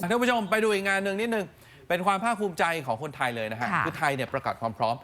ท่านผู้ชมไปดูอีกงานหนึ่งนิดนึง เป็นความภาคภูมิใจของคนไทยเลยนะฮะค่ะคือไทยเนี่ยประกาศความพร้อม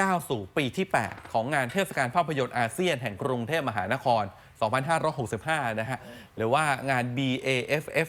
ก้าวสู่ปีที่ 8 ของงานเทศกาลภาพยนตร์อาเซียนแห่งกรุงเทพมหานคร 2565 นะฮะ หรือว่างาน BAFF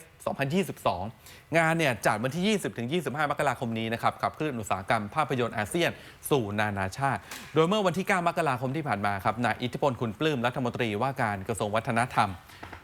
2022 งานเนี่ยจัดวันที่ 20-25 มกราคมนี้นะครับขับเคลื่อนอุตสาหกรรมภาพยนตร์อาเซียน สู่นานาชาติ โดยเมื่อวันที่ 9 มกราคมที่ผ่านมาครับนายอิทธิพลคุณปลื้มรัฐมนตรีว่าการกระทรวงวัฒนธรรม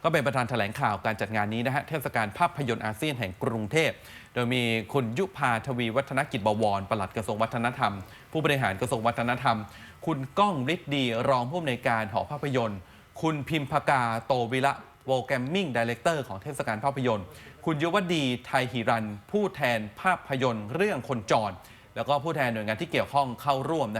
ก็เป็นประธานแถลงข่าวการจัดงานนี้นะฮะเทศกาลภาพยนตร์อาเซียนแห่งกรุงเทพ โดยมีคุณยุพาทวีวัฒนกิจบวรปลัดกระทรวงวัฒนธรรม ผู้บริหารกระทรวงวัฒนธรรม คุณก้องฤทธิ์ดี รองผู้อำนวยการหอภาพยนตร์ คุณพิมพกาโตวิระโปรแกรมมิ่งดีเลกเตอร์ของเทศกาลภาพยนตร์ คุณยุวดีไทยหิรัน ผู้แทนภาพยนตร์เรื่องคนจร แล้วก็ผู้แทนหน่วยงานที่เกี่ยวข้องเข้าร่วมน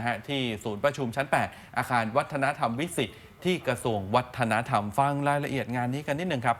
ะฮะ ที่ศูนย์ประชุมชั้น 8 อาคารวัฒนธรรมวิสิตที่กระทรวงวัฒนธรรมฟังรายละเอียดงานนี้กันนิดหนึ่งครับ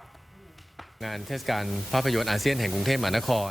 งานเทศกาลภาพยนตร์อาเซียนแห่งกรุงเทพมหานคร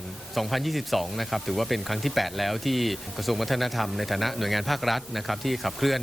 2022 นะครับถือว่าเป็นครั้งที่ 8 แล้วที่กระทรวงวัฒนธรรมในฐานะหน่วยงานภาครัฐนะครับที่ขับเคลื่อน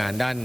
งานด้าน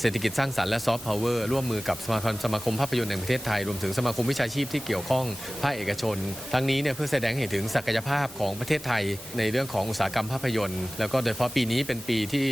เศรษฐกิจสร้างสรรค์และซอฟต์พาวเวอร์ร่วมมือกับสมาคมสมาคมภาพยนตร์แห่งประเทศไทย รวมถึงสมาคมวิชาชีพที่เกี่ยวข้องภาคเอกชน ทั้งนี้เนี่ยเพื่อแสดงเห็นถึงศักยภาพของประเทศไทย ในเรื่องของอุตสาหกรรมภาพยนตร์ แล้วก็โดยเฉพาะปีนี้เป็นปีที่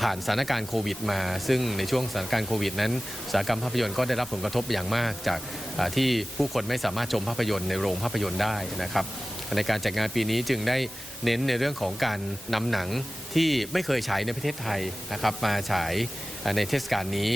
ผ่านสถานการณ์โควิดมา ซึ่งในช่วงสถานการณ์โควิดนั้นอุตสาหกรรมภาพยนตร์ก็ได้รับผลกระทบอย่างมากจากที่ผู้คนไม่สามารถชมภาพยนตร์ในโรงภาพยนตร์ได้นะครับในการจัดงานปีนี้จึงได้เน้นในเรื่องของการนำหนังที่ไม่เคยฉายในประเทศไทยนะครับมาฉายในเทศกาลนี้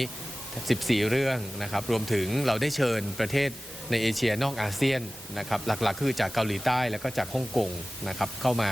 14 เรื่องนะครับรวมถึงเราได้เชิญประเทศในเอเชียนอกอาเซียนนะครับหลักๆ คือจากเกาหลีใต้แล้วก็จากฮ่องกงนะครับเข้ามา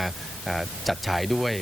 จัดฉายด้วย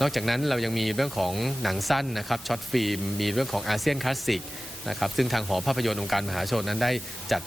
นอกจากนั้นเรายังมีเรื่องของหนังสั้นนะครับช็อตฟิล์มมีเรื่องของอาเซียนคลาสสิกนะครับซึ่งทางหอภาพยนตร์องค์การมหาชนนั้นได้จัด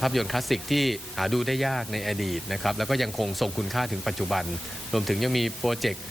ภาพยนตร์คลาสสิกที่หาดูได้ยากในอดีตนะครับแล้วก็ยังคงทรงคุณค่าถึงปัจจุบัน รวมถึงยังมีโปรเจกต์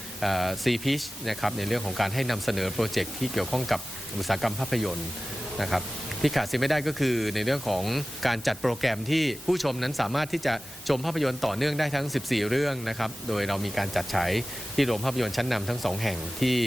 ซีพิชนะครับในเรื่องของการให้นำเสนอโปรเจกต์ที่เกี่ยวข้องกับอุตสาหกรรมภาพยนตร์นะครับ ที่ขาดเสียไม่ได้ก็คือในเรื่องของการจัดโปรแกรมที่ผู้ชมนั้นสามารถที่จะชมภาพยนตร์ต่อเนื่องได้ทั้ง 14 เรื่องนะครับ โดยเรามีการจัดฉายที่โรงภาพยนตร์ชั้นนำทั้ง 2 แห่งที่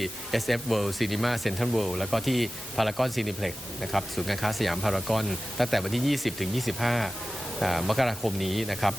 SF World Cinema Central World แล้วก็ที่ Paragon Cineplex นะครับศูนย์การค้าสยามพารากอนตั้งแต่วันที่ 20 ถึง 25อ่ามกราคมนี้นะครับ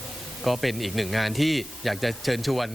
ก็เป็นอีกหนึ่งงานที่อยากจะเชิญชวน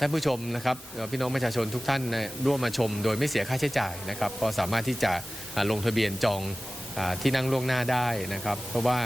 ท่านผู้ชมนะครับพี่น้องประชาชนทุกท่านร่วมมาชม โดยไม่เสียค่าใช้จ่ายนะครับ ก็สามารถที่จะลงทะเบียนจอง ที่นั่งล่วงหน้าได้นะครับ เพราะว่า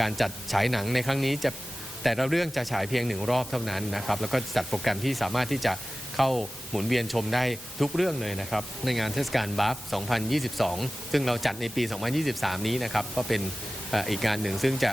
การจัดฉายหนังในครั้งนี้จะแต่ละเรื่องจะฉายเพียงหนึ่งรอบเท่านั้นนะครับ แล้วก็จัดโปรแกรมที่สามารถที่จะเข้าหมุนเวียนชมได้ทุกเรื่องเลยนะครับ ในงานเทศกาลบัฟ 2022 ซึ่งเราจัดในปี 2023 นี้นะครับ ก็เป็นอีกงานหนึ่งซึ่งจะ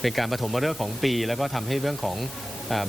เป็นการปฐมฤกษ์ของปี แล้วก็ทำให้เรื่องของ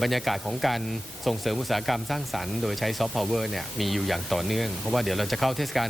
บรรยากาศของการส่งเสริมอุตสาหกรรมสร้างสรรค์โดยใช้ซอฟต์พาวเวอร์เนี่ยมีอยู่อย่างต่อเนื่อง เพราะว่าเดี๋ยวเราจะเข้าเทศกาล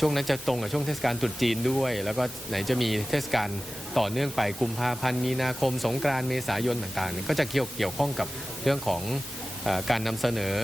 ช่วงนั้นจะตรงกับช่วงเทศกาลตรุษจีนด้วย แล้วก็ไหนจะมีเทศกาลต่อเนื่องไปกุมภาพันธ์มีนาคม สงกรานต์เมษายนต่างๆ ก็จะเกี่ยวเกี่ยวข้องกับเรื่องของอการนำเสนอ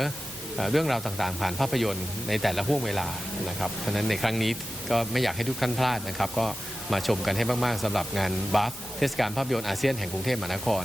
เรื่องราวต่างๆ ผ่านภาพยนตร์ในแต่ละห่วงเวลานะครับเพราะฉะนั้นในครั้งนี้ก็ไม่อยากให้ทุกท่านพลาดนะครับ ก็มาชมกันให้มากๆสำหรับงานบัฟเทศกาลภาพยนตร์อาเซียนแห่งกรุงเทพมหานคร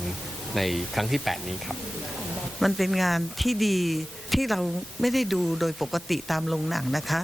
ในครั้งที่ 8 นี้ครับ มันเป็นงานที่ดีที่เราไม่ได้ดูโดยปกติตามโรงหนังนะคะ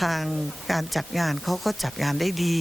ทางการจัดงานเขาก็จัดงานได้ดี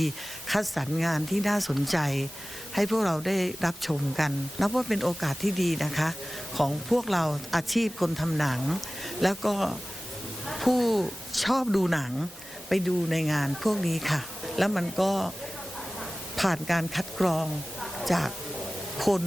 คัดสรรงานที่น่าสนใจ ให้พวกเราได้รับชมกัน นับว่าเป็นโอกาสที่ดีนะคะ ของพวกเราอาชีพคนทำหนัง แล้วก็ผู้ชอบดูหนังไปดูในงานพวกนี้ค่ะ แล้วมันก็ผ่านการคัดกรองจากคน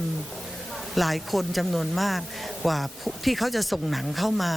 หลายคนจำนวนมากกว่าที่เขาจะส่งหนังเข้ามา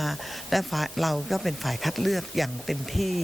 และฝ่ายเราก็เป็นฝ่ายคัดเลือกอย่างเต็มที่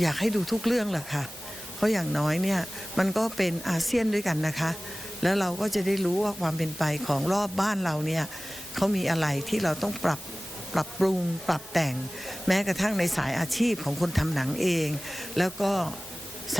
อยากให้ดูทุกเรื่องแหละค่ะ เพราะอย่างน้อยเนี่ยมันก็เป็นอาเซียนด้วยกันนะคะ แล้วเราก็จะได้รู้ว่าความเป็นไปของรอบบ้านเราเนี่ยเขามีอะไรที่เราต้องปรับปรับปรุงปรับแต่ง แม้กระทั่งในสายอาชีพของคนทำหนังเอง แล้วก็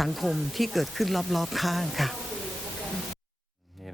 สังคมที่เกิดขึ้นรอบๆข้างค่ะ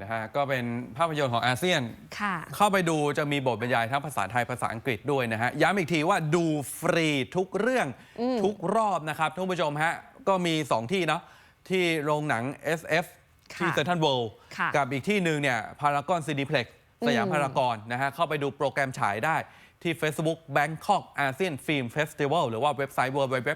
นี่นะฮะก็เป็นภาพยนตร์ของอาเซียน ค่ะเข้าไปดูจะมีบทบรรยายทั้งภาษาไทยภาษาอังกฤษด้วยนะฮะ ย้ำอีกทีว่าดูฟรีทุกเรื่องอืมทุกรอบนะครับท่านผู้ชมฮะ ก็มี 2 ที่เนาะที่โรงหนัง SF ค่ะที่เซ n นทรัลเวิลด์ค่ะ กับอีกที่หนึ่งเนี่ยพารากอนซีนิเพล็กสยามอืมพารากอนนะฮะ เข้าไปดูโปรแกรมฉายได้ที่ Facebook Bangkok ASEAN Film Festival หรือว่าเว็บไซต์ www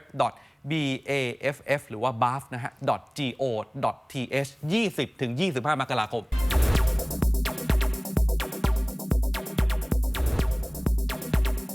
baff หรือว่า baf นะฮะ go th 20-25 มกราคม